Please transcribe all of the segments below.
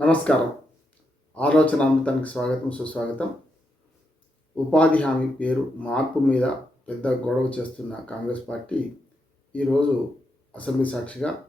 నమస్కారం. ఆలోచన అమృతానికి స్వాగతం సుస్వాగతం. ఉపాధి హామీ పేరు మార్పు మీద పెద్ద గొడవ చేస్తున్న కాంగ్రెస్ పార్టీ ఈరోజు అసెంబ్లీ సాక్షిగా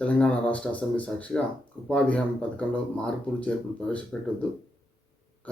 తెలంగాణ రాష్ట్ర అసెంబ్లీ సాక్షిగా ఉపాధి హామీ పథకంలో మార్పులు చేర్పులు ప్రవేశపెట్టొద్దు.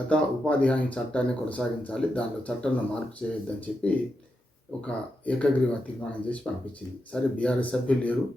గత ఉపాధి హామీ చట్టాన్ని కొనసాగించాలి దానిలో చట్టంలో మార్పు చేయొద్దని చెప్పి ఒక ఏకగ్రీవ తీర్మానం చేసి పంపించింది. సరే బీఆర్ఎస్ సభ్యులు లేరు.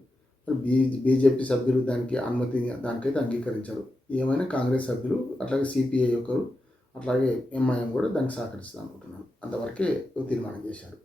బీ బీజేపీ సభ్యులు దానికి అనుమతి దానికైతే అంగీకరించారు. ఏమైనా కాంగ్రెస్ సభ్యులు అట్లాగే సిపిఐ ఒకరు అట్లాగే ఎంఐఎం కూడా దానికి సహకరిస్తుంది అనుకుంటున్నాను. అంతవరకే తీర్మానం చేశారు.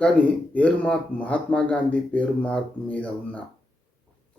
కానీ పేరు మార్పు మహాత్మా గాంధీ పేరు మార్పు మీద ఉన్న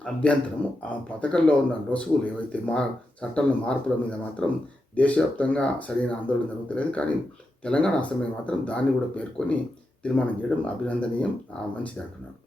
అభ్యంతరము ఆ పథకంలో ఉన్న లొసుగులు ఏవైతే మా చట్టంలో మార్పుల మీద మాత్రం దేశవ్యాప్తంగా సరైన ఆందోళన జరుగుతలేదు. కానీ తెలంగాణ అసెంబ్లీ మాత్రం దాన్ని కూడా పేర్కొని తీర్మానం చేయడం అభినందనీయం. ఆ మంచిది అంటున్నాను.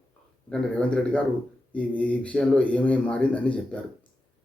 ఎందుకంటే రేవంత్ రెడ్డి గారు ఈ ఈ విషయంలో ఏమేమి మారింది అని చెప్పారు.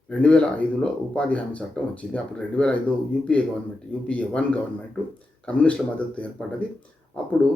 రెండు వేల ఐదులో ఉపాధి హామీ చట్టం వచ్చింది. అప్పుడు రెండు వేల ఐదు UPA government UPA one government కమ్యూనిస్టుల మద్దతు ఏర్పడ్డది. అప్పుడు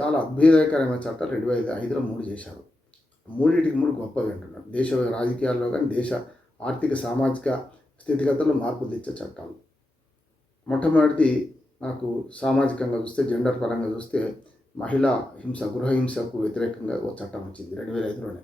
చాలా అభ్యుదయకరమైన చట్టాలు రెండు వేల ఐదులో మూడు చేశారు. మూడింటికి మూడు గొప్పవి అంటున్నారు దేశ రాజకీయాల్లో కానీ దేశ ఆర్థిక సామాజిక స్థితిగతుల్లో మార్పు తెచ్చే చట్టాలు. మొట్టమొదటిది మనకు సామాజికంగా చూస్తే జెండర్ పరంగా చూస్తే మహిళా హింస గృహ హింసకు వ్యతిరేకంగా ఒక చట్టం వచ్చింది రెండు వేల ఐదులోనే.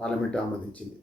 పార్లమెంట్ ఆమోదించింది.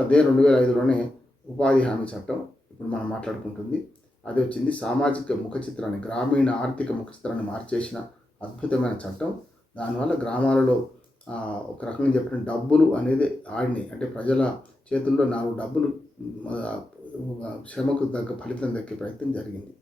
అదే రెండు వేల ఐదులోనే ఉపాధి హామీ చట్టం ఇప్పుడు మనం మాట్లాడుకుంటుంది. అది వచ్చింది సామాజిక ముఖ చిత్రాన్ని గ్రామీణ ఆర్థిక ముఖ చిత్రాన్ని మార్చేసిన అద్భుతమైన చట్టం. దానివల్ల గ్రామాలలో ఒక రకంగా చెప్పిన డబ్బులు అనేది ఆడినాయి. అంటే ప్రజల చేతుల్లో నాలుగు డబ్బులు శ్రమకు తగ్గ ఫలితం దక్కే ప్రయత్నం జరిగింది.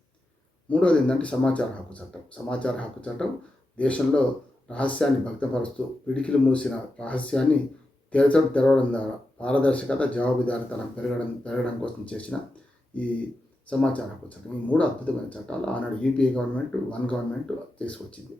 మూడవది ఏంటంటే సమాచార హక్కు చట్టం. సమాచార హక్కు చట్టం దేశంలో రహస్యాన్ని భక్తపరుస్తూ పిడికిలు మూసిన రహస్యాన్ని తెరచడం తెరవడం ద్వారా పారదర్శకత జవాబుదారితనం పెరగడం పెరగడం కోసం చేసిన ఈ సమాచార హక్కు చట్టం ఈ మూడు అద్భుతమైన చట్టాలు ఆనాడు యూపీఏ గవర్నమెంట్ వన్ గవర్నమెంట్ తీసుకొచ్చింది.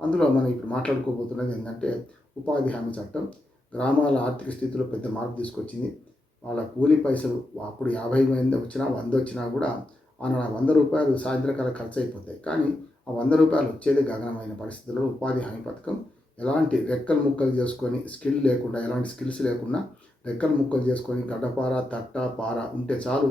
అందులో మనం ఇప్పుడు మాట్లాడుకోబోతున్నది ఏంటంటే ఉపాధి హామీ చట్టం. గ్రామాల ఆర్థిక స్థితిలో పెద్ద మార్పు తీసుకొచ్చింది. వాళ్ళ కూలీ పైసలు అప్పుడు యాభై మంది వచ్చినా వంద వచ్చినా కూడా ఆనాడు వంద రూపాయలు సాయంత్రకాల ఖర్చు అయిపోతాయి. కానీ ఆ వంద రూపాయలు వచ్చేది గగనమైన పరిస్థితుల్లో ఉపాధి హామీ పథకం. ఎలాంటి రెక్కలు ముక్కలు చేసుకొని స్కిల్ లేకుండా ఎలాంటి స్కిల్స్ లేకుండా రెక్కలు ముక్కలు చేసుకొని గడ్డపార తట్ట పార ఉంటే చాలు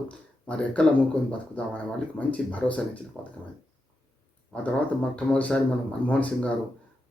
మా రెక్కలు అమ్ముకొని బతుకుతామనే వాళ్ళకి మంచి భరోసానిచ్చిన పథకం అది. ఆ తర్వాత మొట్టమొదటిసారి మనం మన్మోహన్ సింగ్ గారు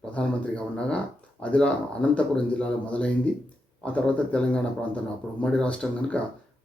ప్రధానమంత్రిగా ఉండగా అదిలా అనంతపురం జిల్లాలో మొదలైంది. ఆ తర్వాత తెలంగాణ ప్రాంతంలో అప్పుడు ఉమ్మడి రాష్ట్రం కనుక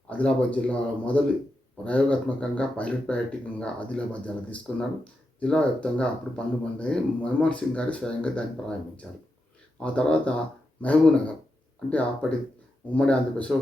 ఆదిలాబాద్ జిల్లాలో మొదలు ప్రయోగాత్మకంగా పైలట్ ప్రాక్టికంగా ఆదిలాబాద్ జిల్లా తీసుకున్నారు జిల్లా వ్యాప్తంగా అప్పుడు పనులు పొందాయి. మన్మోహన్ సింగ్ గారు స్వయంగా దాన్ని ప్రారంభించారు. ఆ తర్వాత మహబూబ్ నగర్ అంటే అప్పటి ఉమ్మడి ఆంధ్రప్రదేశ్లో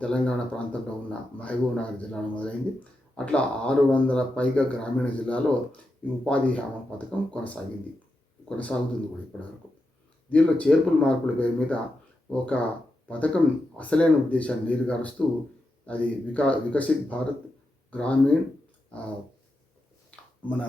తెలంగాణ ప్రాంతంలో ఉన్న మహబూబ్ నగర్ జిల్లాలో మొదలైంది. అట్లా ఆరు వందల పైగా గ్రామీణ జిల్లాలో ఈ ఉపాధి హామీ పథకం కొనసాగింది. కొనసాగుతుంది కూడా ఇప్పటివరకు దీనిలో చేర్పుల మార్పుల పేరు మీద ఒక పథకం అసలైన ఉద్దేశాన్ని నీరుగారుస్తూ అది వికా వికసిత్ భారత్ గ్రామీణ్ మన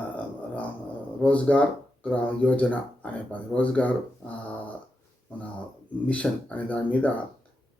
రోజ్గార్ గ్రా యోజన అనే పది. రోజ్గార్ మన మిషన్ అనే దాని మీద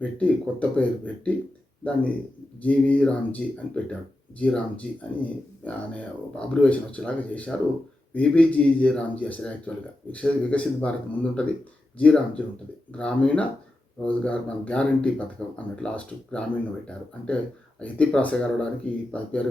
పెట్టి కొత్త పేరు పెట్టి దాన్ని జీవి రామ్జీ అని పెట్టాడు జీ రామ్జీ అని అనే అబ్రివేషన్ వచ్చేలాగా చేశారు. విబిజీజీ రామ్జీ అసలు యాక్చువల్గా వికసిత్ భారత్ ముందు ఉంటుంది జీ రామ్జీ ఉంటుంది. గ్రామీణ రోజ్గార్ మన గ్యారంటీ పథకం అన్నట్టు లాస్ట్ గ్రామీణ పెట్టారు. అంటే ఎత్తి ప్రాసగారడానికి పేరు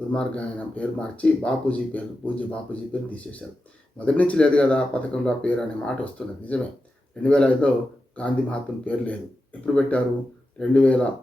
దుర్మార్గం ఆయన పేరు మార్చి బాపూజీ పేరు పూజ బాపూజీ పేరు తీసేశారు. మొదటి నుంచి లేదు కదా పథకంలో పేరు అనే మాట వస్తున్నది. నిజమే. రెండు వేల ఐదులో గాంధీ మహాత్ముని పేరు లేదు. ఎప్పుడు పెట్టారు? రెండు వేల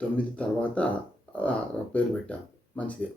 తొమ్మిది తర్వాత పేరు పెట్టారు. మంచిదే.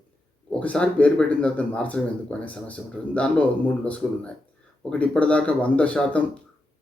ఒకసారి పేరు పెట్టిన తర్వాత మార్చడం ఎందుకు అనే సమస్య ఉంటుంది. దానిలో మూడు లొసుగులు ఉన్నాయి. ఒకటి ఇప్పటిదాకా వంద శాతం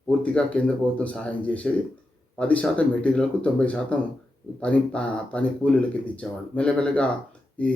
పూర్తిగా కేంద్ర ప్రభుత్వం సహాయం చేసేది. పది శాతం మెటీరియల్కు తొంభై శాతం పని పని కూలీల కింద ఇచ్చేవాళ్ళు. మెల్లమెల్లగా ఈ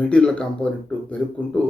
మెటీరియల్ కాంపోనెంట్ పెరుగుకుంటూ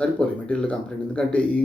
సరిపోలేదు మెటీరియల్ కాంపోనెంట్. ఎందుకంటే ఈ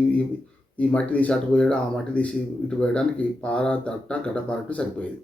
ఈ మట్టి తీసి అటు పోయడం ఆ మట్టి తీసి ఇటు పోయడానికి పార తట్ట గడ్డపారట్టు సరిపోయేది.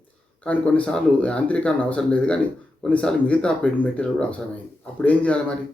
కానీ కొన్నిసార్లు యాంత్రీకరణ అవసరం లేదు కానీ కొన్నిసార్లు మిగతా పెయిన్ మెటీరియల్ కూడా అవసరమైంది. అప్పుడు ఏం చేయాలి మరి?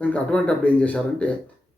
కనుక అటువంటి అప్పుడు ఏం చేశారంటే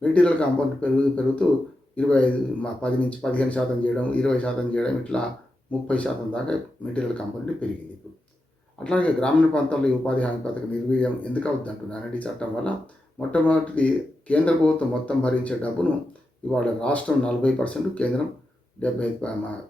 మెటీరియల్ కాంపౌండ్ పెరుగు పెరుగుతూ ఇరవై ఐదు మా పది నుంచి పదిహేను శాతం చేయడం ఇరవై శాతం చేయడం ఇట్లా ముప్పై శాతం దాకా మెటీరియల్ కాంపౌండ్ పెరిగింది. అట్లాగే గ్రామీణ ప్రాంతాల్లో ఈ ఉపాధి హామీ పథకం నిర్వీర్యం ఎందుకు అవుతుంది అంటున్నానండి చట్టం వల్ల మొట్టమొదటిది కేంద్ర ప్రభుత్వం మొత్తం భరించే డబ్బును ఇవాళ రాష్ట్రం నలభై పర్సెంట్ కేంద్రం డెబ్బై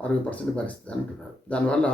అరవై పర్సెంట్ భరిస్తుంది అంటున్నారు. దానివల్ల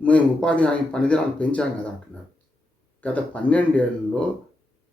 మేము ఉపాధి హామీ పనిదినాలు పెంచాం కదా అంటున్నారు. గత పన్నెండేళ్ళలో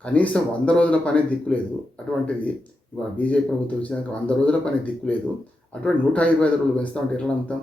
కనీసం వంద రోజుల పని దిక్కులేదు అటువంటిది ఇవాళ బీజేపీ ప్రభుత్వం వచ్చినాక వంద రోజుల పని దిక్కులేదు అటువంటి నూట ఇరవై ఐదు రోజులు పెంచుతామంటే ఎట్లా నమ్ముతాం?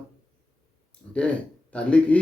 అంటే తల్లికి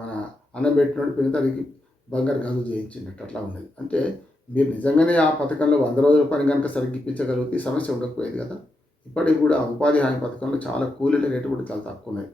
మన అన్నం పెట్టినోడు పిన బంగారు గదులు చేయించినట్టు అట్లా ఉన్నది. అంటే మీరు నిజంగానే ఆ పథకంలో వంద రోజుల పని కనుక సరిగ్గా ఇప్పించగలిగితే సమస్య ఉండకపోయేది కదా. ఇప్పటికి కూడా ఉపాధి హామీ పథకంలో చాలా కూలీల రేటు కూడా చాలా తక్కువ ఉన్నాయి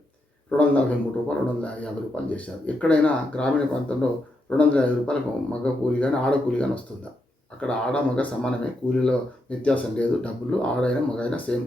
రెండు వందల నలభై మూడు రూపాయలు రెండు వందల యాభై రూపాయలు చేశారు. ఎక్కడైనా గ్రామీణ ప్రాంతంలో రెండు వందల యాభై రూపాయలకు మగ కూలి కానీ ఆడ కూలి కానీ వస్తుందా? అక్కడ ఆడ మగ సమానమే. కూలీలో వ్యత్యాసం లేదు. డబ్బులు ఆడైనా మగ అయినా సేమ్.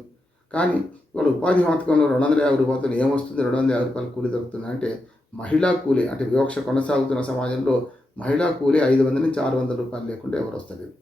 కానీ ఇవాళ ఉపాధి పథకంలో రెండు వందల యాభై రూపాయలతో ఏమొస్తుంది రెండు వందల యాభై రూపాయలు కూలి దొరుకుతుంది? అంటే మహిళా కూలి అంటే వివక్ష కొనసాగుతున్న సమాజంలో మహిళా కూలి ఐదు వందల నుంచి ఆరు వందల రూపాయలు లేకుండా ఎవరు వస్తలేదు.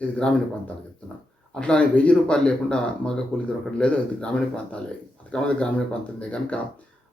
ఇది గ్రామీణ ప్రాంతాలు చెప్తున్నాను అట్లానే వెయ్యి రూపాయలు లేకుండా మగ కూలి దొరకడం లేదు. ఇది గ్రామీణ ప్రాంతాలే. పథకం గ్రామీణ ప్రాంతందే కనుక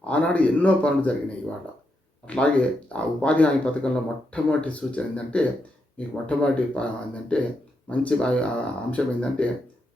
ఆనాడు ఎన్నో పనులు జరిగినాయి ఇవాళ. అట్లాగే ఆ ఉపాధి హామీ పథకంలో మొట్టమొదటి సూచన ఏంటంటే మీకు మొట్టమొదటి ఏంటంటే మంచి అంశం ఏంటంటే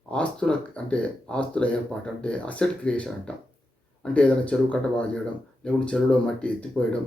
ఆస్తుల అంటే ఆస్తుల ఏర్పాటు అంటే అసెట్ క్రియేషన్ అంటాం. అంటే ఏదైనా చెరువు కట్ట బాగా చేయడం లేకుంటే చెరువులో మట్టి ఎత్తిపోయడం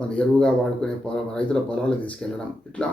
మన ఎరువుగా వాడుకునే పొలం రైతుల పొలాలు తీసుకెళ్ళడం ఇట్లా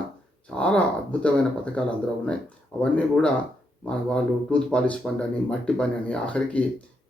చాలా అద్భుతమైన పథకాలు అందులో ఉన్నాయి. అవన్నీ కూడా మన వాళ్ళు టూత్ పాలిష్ పని అని మట్టి పని అని ఆఖరికి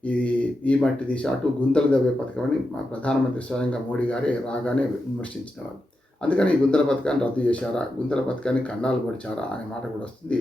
ఈ ఈ మట్టి తీసి అటు గుంతలు దవ్వే పథకం అని మా ప్రధానమంత్రి స్వయంగా మోడీ గారే రాగానే విమర్శించిన వాళ్ళు అందుకని ఈ గుంతల పథకాన్ని రద్దు చేశారా? గుంతల పథకాన్ని కన్నాలు పొడిచారా? అనే మాట కూడా వస్తుంది.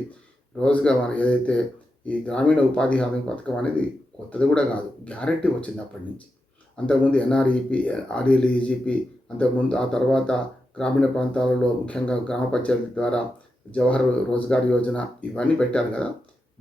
రోజుగా మనం ఏదైతే ఈ గ్రామీణ ఉపాధి హామీ పథకం అనేది కొత్తది కూడా కాదు. గ్యారంటీ వచ్చింది అప్పటి నుంచి. అంతకుముందు ఎన్ఆర్ఈపి ఆర్ఎల్ఈజీపీ అంతకుముందు ఆ తర్వాత గ్రామీణ ప్రాంతాలలో ముఖ్యంగా గ్రామ పంచాయతీ ద్వారా జవహర్ రోజ్గార్ యోజన ఇవన్నీ పెట్టారు కదా.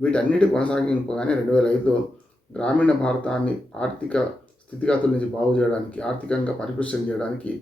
వీటన్నిటి కొనసాగింపుగానే రెండు వేల ఐదులో గ్రామీణ భారతాన్ని ఆర్థిక స్థితిగతుల నుంచి బాగు చేయడానికి ఆర్థికంగా పరిపుష్టం చేయడానికి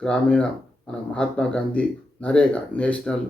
గ్రామీణ మన మహాత్మా గాంధీ నరేగా నేషనల్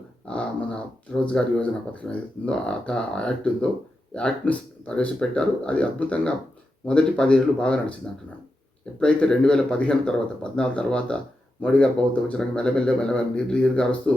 మన రోజ్గార్ యోజన పథకం ఏదైతుందో ఉందో ఆ యాక్ట్ ఉందో యాక్ట్ని ప్రవేశపెట్టారు. అది అద్భుతంగా మొదటి పదేళ్ళు బాగా నడిచింది అంటున్నాను ఎప్పుడైతే రెండు వేల పదిహేను తర్వాత పద్నాలుగు తర్వాత మోడీ గారు ప్రభుత్వం వచ్చినాక మెల్లమెల్ల మెల్లమెల్ల నీరు నీరు గారుస్తూ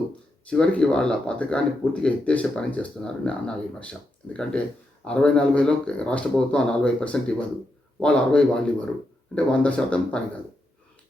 చివరికి వాళ్ళ పథకాన్ని పూర్తిగా ఎత్తేసే పని చేస్తున్నారని నా విమర్శ. ఎందుకంటే అరవై నలభైలో రాష్ట్ర ప్రభుత్వం ఆ నలభై పర్సెంట్ ఇవ్వదు. వాళ్ళు అరవై వాళ్ళు ఇవ్వరు. అంటే వంద శాతం పని కాదు.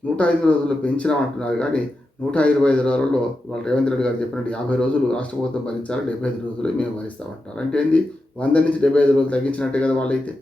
నూట ఐదు రోజులు పెంచినాం అంటున్నారు కానీ నూట ఇరవై ఐదు రోజుల్లో వాళ్ళు రేవంత్ రెడ్డి గారు చెప్పినట్టు యాభై రోజులు రాష్ట్ర ప్రభుత్వం భరించాలి డెబ్బై ఐదు రోజులు మేము భరిస్తామంటారు అంటే ఏంది? వంద నుంచి డెబ్బై ఐదు రోజులు తగ్గించినట్టే కదా వాళ్ళైతే.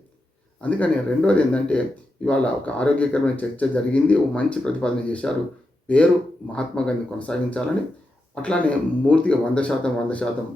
అందుకని రెండోది ఏంటంటే ఇవాళ ఒక ఆరోగ్యకరమైన చర్చ జరిగింది ఓ మంచి ప్రతిపాదన చేశారు. పేరు మహాత్మా గాంధీ కొనసాగించాలని అట్లానే మూర్తిగా వంద శాతం వంద శాతం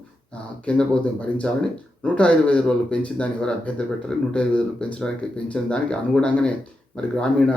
కేంద్ర ప్రభుత్వం భరించాలని నూట ఇరవై ఐదు రోజులు పెంచిన దాన్ని ఎవరు అభ్యంతరం పెట్టారు? నూట ఇరవై ఐదు రోజులు పెంచడానికి పెంచిన దానికి అనుగుణంగానే మరి గ్రామీణ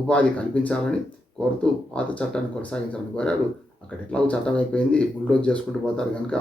ఉపాధి కల్పించాలని కోరుతూ పాత చట్టాన్ని కొనసాగించాలని కోరారు. అక్కడ ఎట్లాగో చట్టం అయిపోయింది బుల్డోజ్ చేసుకుంటూ పోతారు కనుక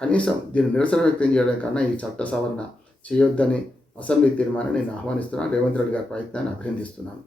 కనీసం దీన్ని నిరసన వ్యక్తం చేయడం కన్నా ఈ చట్ట సవరణ చేయొద్దని అసెంబ్లీ తీర్మానాన్ని నేను ఆహ్వానిస్తున్నాను రేవంత్ రెడ్డి గారి ప్రయత్నాన్ని అభినందిస్తున్నాను.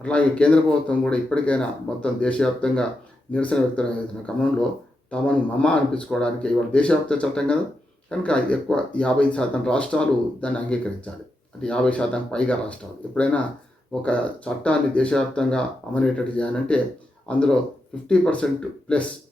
అట్లాగే కేంద్ర ప్రభుత్వం కూడా ఇప్పటికైనా మొత్తం దేశవ్యాప్తంగా నిరసన వ్యక్తం చేస్తున్న క్రమంలో తమను మమ అనిపించుకోవడానికి ఇవాళ దేశవ్యాప్త చట్టం కదా. కనుక ఎక్కువ యాభై శాతం రాష్ట్రాలు దాన్ని అంగీకరించాలి. అంటే యాభై శాతం పైగా రాష్ట్రాలు. ఎప్పుడైనా ఒక చట్టాన్ని దేశవ్యాప్తంగా అమలేటట్టు చేయాలంటే అందులో ఫిఫ్టీ పర్సెంట్ ప్లస్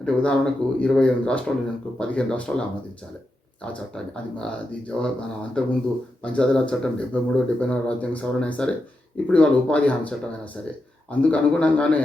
అంటే ఉదాహరణకు ఇరవై ఎనిమిది రాష్ట్రాలు ఉన్నాయనుకో పదిహేను రాష్ట్రాలు ఆమోదించాలి ఆ చట్టాన్ని. అది మా- అది జవహర్ మనం అంతకుముందు పంచాయతీరాజ్ చట్టం డెబ్బై మూడు డెబ్బై నాలుగు రాజ్యాంగ సవరణ అయినా సరే ఇప్పుడు వాళ్ళ ఉపాధి హామీ చట్టం అయినా సరే అందుకు అనుగుణంగానే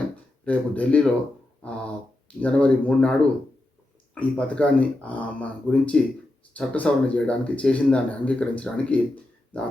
రేపు ఢిల్లీలో జనవరి మూడు నాడు ఈ పథకాన్ని మన గురించి చట్ట సవరణ చేయడానికి చేసిన దాన్ని అంగీకరించడానికి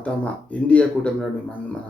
తమ ఎన్డీఏ కూటమిలోని మన మన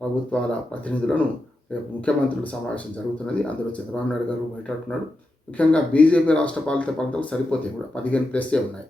ప్రభుత్వాల ప్రతినిధులను రేపు ముఖ్యమంత్రుల సమావేశం జరుగుతున్నది. అందులో చంద్రబాబు నాయుడు గారు మాట్లాడుతున్నాడు ముఖ్యంగా బీజేపీ రాష్ట్ర పాలిత ప్రాంతాలు సరిపోతాయి కూడా. పదిహేను ప్లస్సే ఉన్నాయి.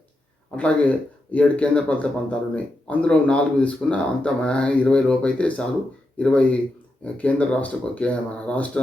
అట్లాగే ఏడు కేంద్ర పాలిత ప్రాంతాలు ఉన్నాయి. అందులో నాలుగు తీసుకున్న అంత ఇరవై లోపు అయితే చాలు. ఇరవై కేంద్ర రాష్ట్ర మన రాష్ట్ర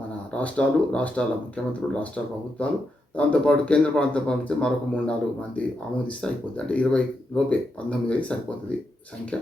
మన రాష్ట్రాలు రాష్ట్రాల ముఖ్యమంత్రులు రాష్ట్రాల ప్రభుత్వాలు దాంతోపాటు కేంద్ర ప్రాంత ప్రభుత్వం మరొక మూడు నాలుగు మంది ఆమోదిస్తే అయిపోతుంది అంటే ఇరవై లోపే పంతొమ్మిది అయితే సరిపోతుంది సంఖ్య.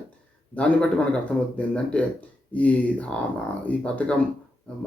దాన్ని బట్టి మనకు అర్థమవుతుంది ఏంటంటే ఈ ఈ పథకం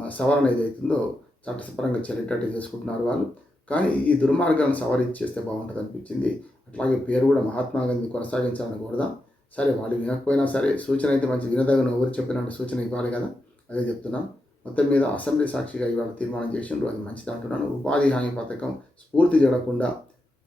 సవరణ ఏదైతుందో చట్టపరంగా చెల్లేటట్టు చేసుకుంటున్నారు వాళ్ళు. కానీ ఈ దుర్మార్గాలను సవరించేస్తే బాగుంటుంది అనిపించింది. అట్లాగే పేరు కూడా మహాత్మా గాంధీ కొనసాగించాలని కోరదాం. సరే వాళ్ళు వినకపోయినా సరే సూచన అయితే మంచి వినదగిన ఎవరు చెప్పినట్టు సూచన ఇవ్వాలి కదా. అదే చెప్తున్నాం. మొత్తం మీద అసెంబ్లీ సాక్షిగా ఇవాళ తీర్మానం చేసిండ్రు. అది మంచిది అంటున్నాను. ఉపాధి హామీ పథకం స్ఫూర్తి జరగకుండా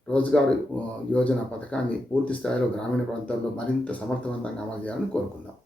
రోజ్గార్ యోజన పథకాన్ని పూర్తి స్థాయిలో గ్రామీణ ప్రాంతాల్లో మరింత సమర్థవంతంగా అమలు చేయాలని కోరుకుందాం.